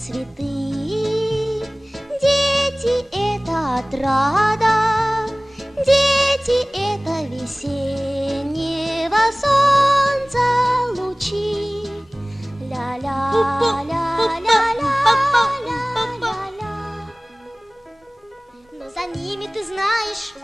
цветы. Дети – это отрада, дети – это весеннего солнца лучи. Ля-ля, ля-ля-ля-ля-ля. Но за ними, ты знаешь,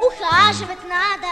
ухаживать надо,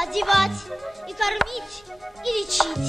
одевать и кормить и лечить.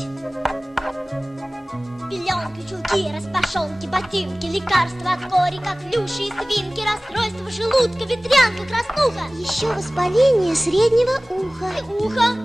Пеленки, чулки, распашонки, ботинки, лекарства от кори, как клюши и свинки, расстройство желудка, ветрянка, краснуха. Еще воспаление среднего уха. И ухо,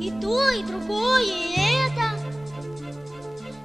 и то, и другое, и это.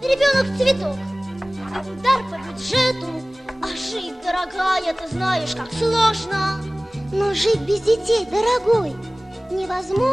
Ребенок цветок, удар по бюджету, а жить, дорогая, ты знаешь, как сложно. Но жить без детей, дорогой, невозможно.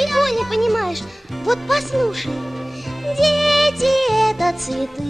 Ничего не понимаешь. Вот послушай. Дети – это цветы,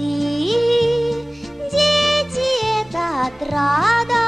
дети – это отрада.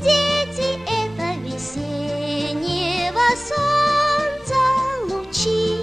Дети – это весеннего солнца лучи.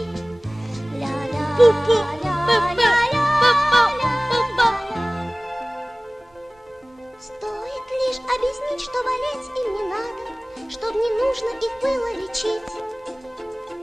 Стоит лишь объяснить, что болеть им не надо, Чтоб не нужно их было лечить.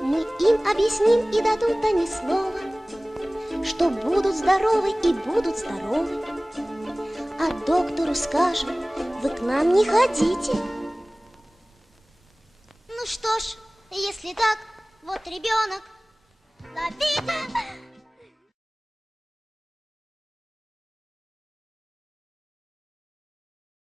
Мы им объясним и дадут они слово, Что будут здоровы и будут здоровы. А доктору скажем, вы к нам не ходите. Ну что ж, если так, вот ребенок, ловите